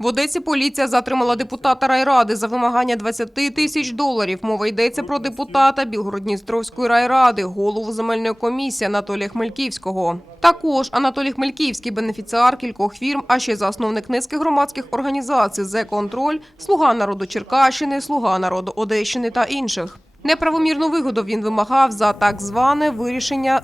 В Одесі поліція затримала депутата райради за вимагання 20 тисяч доларів. Мова йдеться про депутата Білгородністровської райради, голову земельної комісії Анатолія Хмельківського. Також Анатолій Хмельківський – бенефіціар кількох фірм, а ще засновник низки громадських організацій «Зе-контроль», «Слуга народу Черкащини», «Слуга народу Одещини» та інших. Неправомірну вигоду він вимагав за так зване вирішення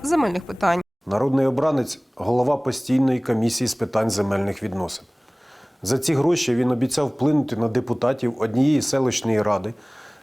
земельних питань. Народний обранець голова постійної комісії з питань земельних відносин. За ці гроші він обіцяв вплинути на депутатів однієї селищної ради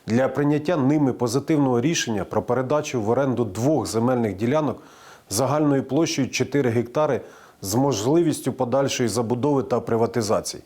для прийняття ними позитивного рішення про передачу в оренду двох земельних ділянок загальною площею 4 гектари з можливістю подальшої забудови та приватизації.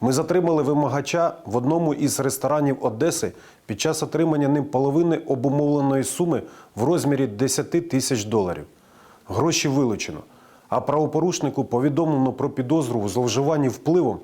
Ми затримали вимагача в одному із ресторанів Одеси під час отримання ним половини обумовленої суми в розмірі 10 тисяч доларів. Гроші вилучено, а правопорушнику повідомлено про підозру у зловживанні впливом,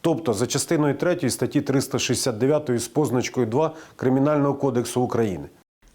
тобто за частиною 3 статті 369 з позначкою 2 Кримінального кодексу України.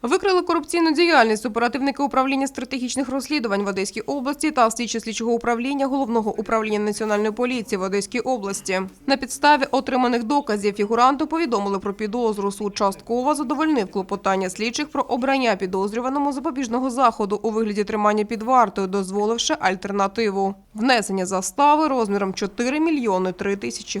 Викрили корупційну діяльність оперативники управління стратегічних розслідувань в Одеській області та слідчі слідчого управління Головного управління Національної поліції в Одеській області. На підставі отриманих доказів фігуранту повідомили про підозру. Суд частково задовольнив клопотання слідчих про обрання підозрюваному запобіжного заходу у вигляді тримання під вартою, дозволивши альтернативу. Внесення застави розміром 4 мільйони 3 тисячі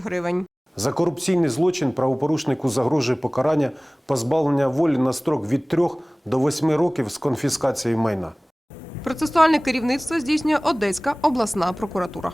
гривень. За корупційний злочин правопорушнику загрожує покарання позбавлення волі на строк від 3 до 8 років з конфіскацією майна. Процесуальне керівництво здійснює Одеська обласна прокуратура.